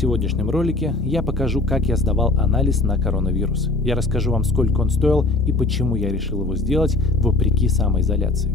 сегодняшнем ролике я покажу, как я сдавал анализ на коронавирус. Я расскажу вам, сколько он стоил и почему я решил его сделать вопреки самоизоляции.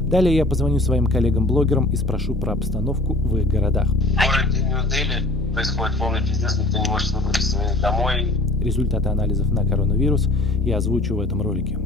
Далее я позвоню своим коллегам-блогерам и спрошу про обстановку в их городах. В городе Нью-Дели происходит полный пиздец, никто не может выбраться домой. Результаты анализов на коронавирус я озвучу в этом ролике.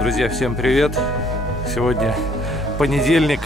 Друзья, всем привет! Сегодня понедельник,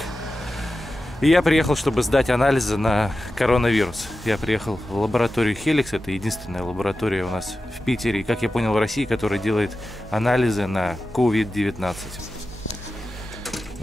и я приехал, чтобы сдать анализы на коронавирус. Я приехал в лабораторию Helix, это единственная лаборатория у нас в Питере, и, как я понял, в России, которая делает анализы на COVID-19.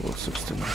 Вот, собственно.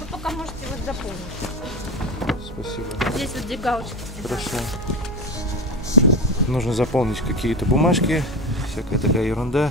Вы пока можете вот заполнить. Спасибо. Здесь вот где галочки. Хорошо. Нужно заполнить какие-то бумажки, всякая такая ерунда.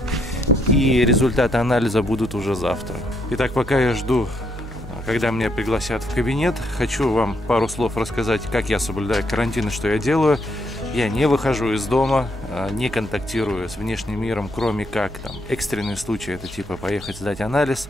И результаты анализа будут уже завтра. Итак, пока я жду, когда меня пригласят в кабинет, хочу вам пару слов рассказать, как я соблюдаю карантин и что я делаю. Я не выхожу из дома, а, не контактирую с внешним миром, кроме как там экстренные случаи, это типа поехать сдать анализ.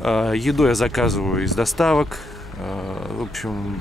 А, еду я заказываю из доставок. А, В общем,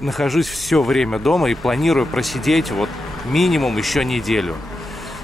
нахожусь все время дома и планирую просидеть вот минимум еще неделю.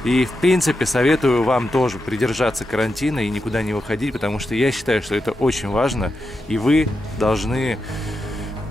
И, в принципе, советую вам тоже придержаться карантина и никуда не выходить, потому что я считаю, что это очень важно, и вы должны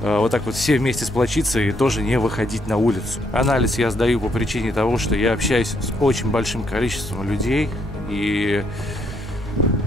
э, вот так вот все вместе сплочиться и тоже не выходить на улицу. Анализ я сдаю по причине того, что я общаюсь с очень большим количеством людей, и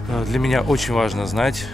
э, для меня очень важно знать,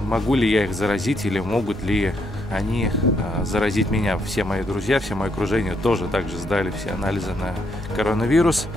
могу ли я их заразить или могут ли они а, заразить меня. Все мои друзья, все мое окружение тоже также сдали все анализы на коронавирус.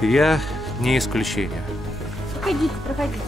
И я не исключение. Проходите, проходите.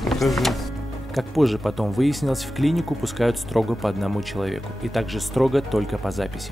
Как позже потом выяснилось, в клинику пускают строго по одному человеку. И также строго только по записи.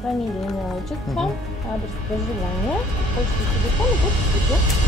Фамилия, имя, отчество, адрес проживания, почта, телефон и подпись.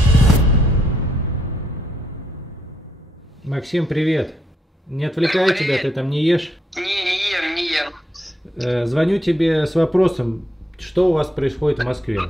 Максим, привет. Не отвлекай тебя, ты там не ешь. Не. Э, звоню тебе с вопросом, что у вас происходит в Москве?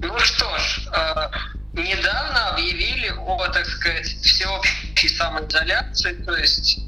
Ну что ж, э, недавно объявили о, так сказать, всеобщей самоизоляции, то есть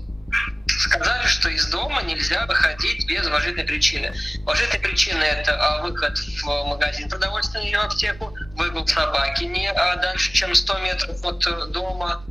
сказали, что из дома нельзя выходить без уважительной причины. Уважительная причина – это а, выход в магазин продовольственный или в аптеку, выгул собаки не а, дальше, чем 100 метров от э, дома,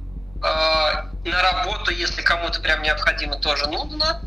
а, на работу, если кому-то прям необходимо, тоже нужно.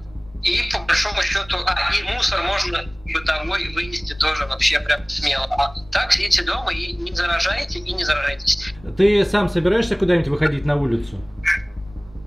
И по большому счету, а, и мусор можно бытовой вынести тоже вообще прям смело. А так сидите дома и не заражаете, и не заражайтесь. Ты сам собираешься куда-нибудь выходить на улицу?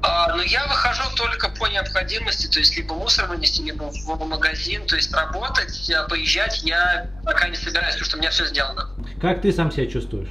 А, но я выхожу только по необходимости, то есть либо мусор вынести, либо в магазин, то есть работать, поезжать я пока не собираюсь, потому что у меня все сделано. Как ты сам себя чувствуешь?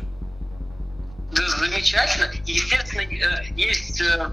Да, замечательно. Естественно, э, есть э,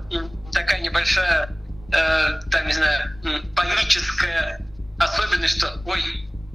такая небольшая, э, там, не знаю, паническая особенность, что, ой,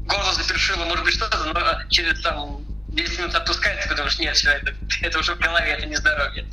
горло запершило, может быть, что-то, но э, через там 10 минут отпускается, потому что нет, все, это, это уже в голове, это не здоровье.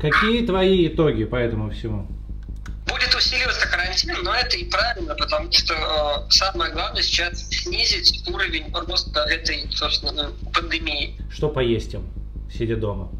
Какие твои итоги по этому всему? Будет усиливаться карантин, но это и правильно, потому что э, самое главное сейчас снизить уровень роста этой, собственно, пандемии. Что поесть им, сидя дома?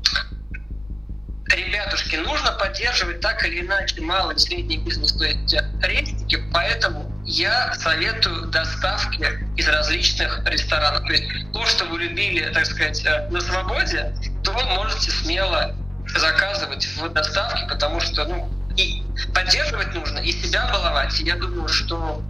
Ребятушки, нужно поддерживать так или иначе малый и средний бизнес, то есть рейстики, поэтому я советую доставки из различных ресторанов. То есть то, что вы любили, так сказать, э, на свободе, то вы можете смело заказывать в доставке, потому что ну, и поддерживать нужно, и себя баловать. Я думаю, что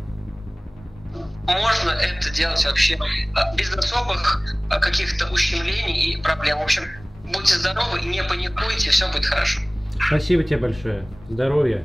можно это делать вообще э, без особых э, каких-то ущемлений и проблем. В общем, будьте здоровы, не паникуйте, все будет хорошо. Спасибо тебе большое. Здоровья.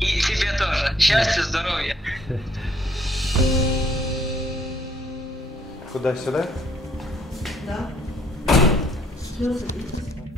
И тебе тоже. Счастья, здоровья. Куда сюда? Да.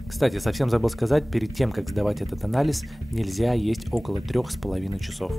Кстати, совсем забыл сказать, перед тем, как сдавать этот анализ, нельзя есть около трех с половиной часов.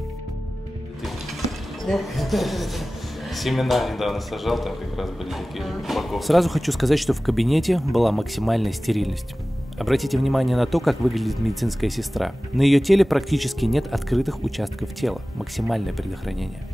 Семена недавно сажал, там как раз были такие упаковки. Сразу хочу сказать, что в кабинете была максимальная стерильность. Обратите внимание на то, как выглядит медицинская сестра. На ее теле практически нет открытых участков тела. Максимальное предохранение.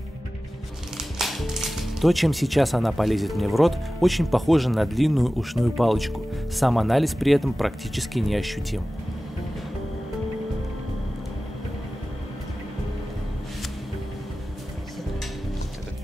То, чем сейчас она полезет мне в рот, очень похоже на длинную ушную палочку. Сам анализ при этом практически неощутим.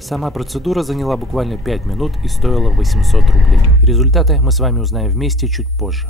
Сама процедура заняла буквально 5 минут и стоила 800 рублей. Результаты мы с вами узнаем вместе чуть позже.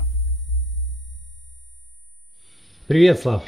Привет, Слав.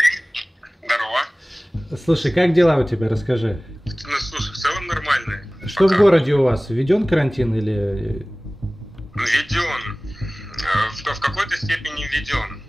Здорово. Слушай, как дела у тебя? Расскажи. Ну, слушай, в целом нормально. Что Пока в городе у вас? Введен карантин или... Введен. Э, В, в какой-то степени введен.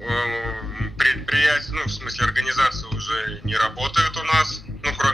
Э, Предприятия, ну, в смысле, организации уже не работают у нас,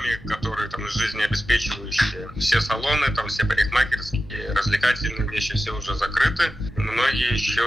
кроме которые там жизнеобеспечивающие. Все салоны, там все парикмахерские, развлекательные вещи, все уже закрыты. Многие еще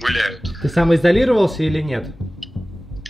гуляют. Ты самоизолировался или нет?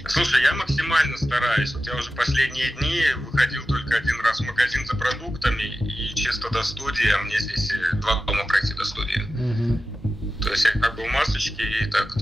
Слушай, я максимально стараюсь. Вот я уже последние дни выходил только один раз в магазин за продуктами и чисто до студии, а мне здесь э, два дома пройти до студии. Мгм. То есть я как бы в масочке и так.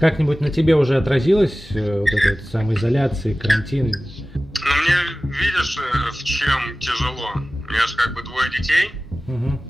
Как-нибудь на тебе уже отразилось э, вот эта вот самоизоляция, карантин? Но мне, видишь, э, в чем тяжело? У меня же как бы двое детей, Мгм.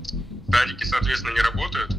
садики, соответственно, не работают.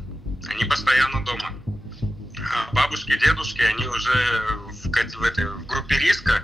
Они постоянно дома. А бабушки, дедушки, они уже в, в этой в группе риска.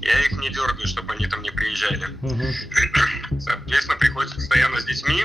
Я их не дергаю, чтобы они там не приезжали. Мгм. Соответственно, приходится постоянно с детьми.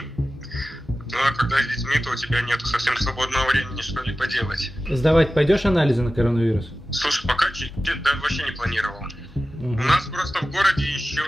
Ну а когда с детьми, то у тебя нет совсем свободного времени что-либо делать. Сдавать пойдешь анализы на коронавирус? Слушай, пока да, вообще не планировал. Мгм. У нас просто в городе еще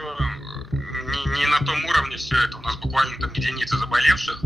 не, не на том уровне все это. У нас буквально там единицы заболевших.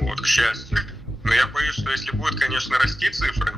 Вот, к счастью. Но я боюсь, что если будут, конечно, расти цифры,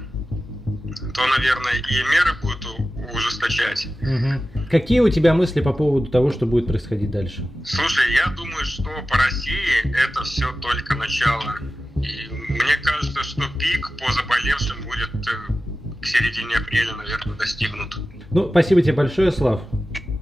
то, наверное, и меры будут ужесточать. Мгм. Какие у тебя мысли по поводу того, что будет происходить дальше? Слушай, я думаю, что по России это все только начало. И мне кажется, что пик по заболевшим будет э, к середине апреля, наверное, достигнут. Ну, спасибо тебе большое, Слав.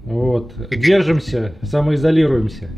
Вот. Держимся, самоизолируемся.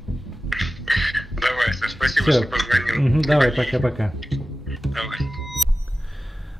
Давай, Саш, спасибо, Всё. что позвонил. Мгм, Давай, пока-пока.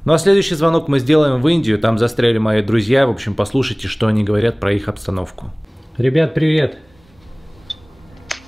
Ну а следующий звонок мы сделаем в Индию. Там застряли мои друзья. В общем, послушайте, что они говорят про их обстановку. Ребят, привет.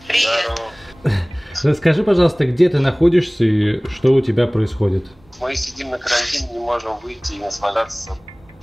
Привет. Расскажи, пожалуйста, где ты находишься и что у тебя происходит? Мы сидим на карантине, не можем выйти и наслаждаться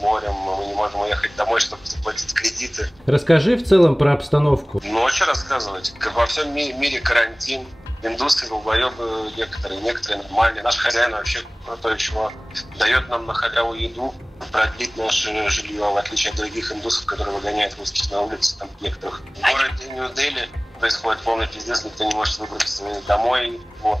морем, мы не можем уехать домой, чтобы заплатить кредиты. Расскажи в целом про обстановку. Ну, а что рассказывать? Во всем ми- мире карантин, индусы, долбоебы некоторые, некоторые нормальные. Наш хозяин вообще крутой чего дает нам на халяву еду, продлить наше жилье, в отличие от других индусов, которые выгоняют русских на улице, там некоторых. В городе Нью-Дели происходит полный пиздец, никто не может выбраться домой, вот.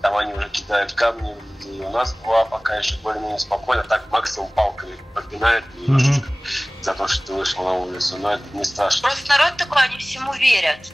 там они уже кидают камни, и у нас была пока еще более-менее спокойно, так максимум палками подпинают и Мгм. за то, что ты вышел на улицу, но это не страшно. Просто народ такой, они всему верят.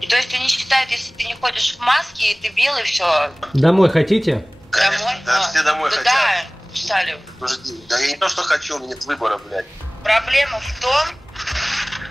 И то есть они считают, если ты не ходишь в маске, и ты белый, все, Домой хотите? Конечно, домой. да, все домой да, хотят. Да, писали. Подожди, да я не то, что хочу, у меня нет выбора, блядь. Проблема в том,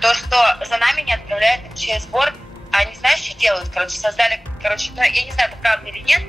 то, что за нами не отправляют через борт, а они знаешь, что делают? Короче, создали, короче, ну, я не знаю, это правда или нет,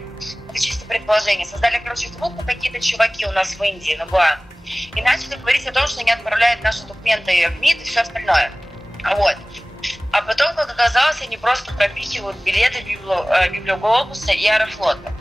это чисто предположение. Создали, короче, группу какие-то чуваки у нас в Индии, на Гуа, и начали говорить о том, что они отправляют наши документы в МИД и все остальное. Вот. А потом, как оказалось, они просто пропихивают билеты э, Библиоглобуса и Аэрофлота.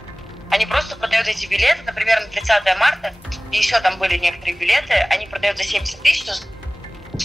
Они просто продают эти билеты, например, на 30 марта, и еще там были некоторые билеты, они продают за 70 тысяч,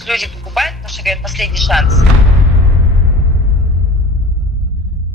люди покупают, потому что говорят, последний шанс.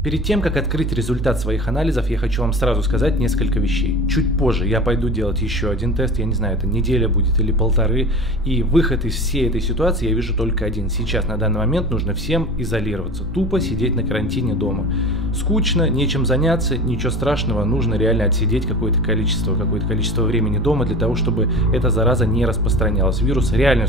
Перед тем, как открыть результат своих анализов, я хочу вам сразу сказать несколько вещей. Чуть позже я пойду делать еще один тест, я не знаю, это неделя будет или полторы, и выход из всей этой ситуации я вижу только один. Сейчас, на данный момент, нужно всем изолироваться, тупо сидеть на карантине дома. Скучно, нечем заняться, ничего страшного, нужно реально отсидеть какое-то количество, какое-то количество времени дома для того, чтобы эта зараза не распространялась. Вирус реально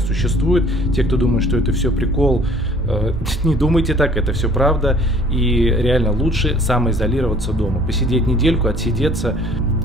существует, те, кто думает, что это все прикол, э, не думайте так, это все правда, и реально лучше самоизолироваться дома, посидеть недельку, отсидеться,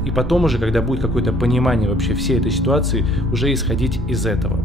и потом уже, когда будет какое-то понимание вообще всей этой ситуации, уже исходить из этого.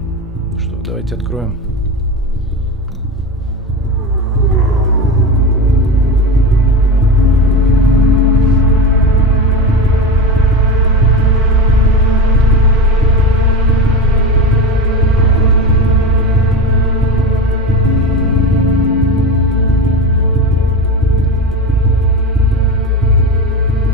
Что, давайте откроем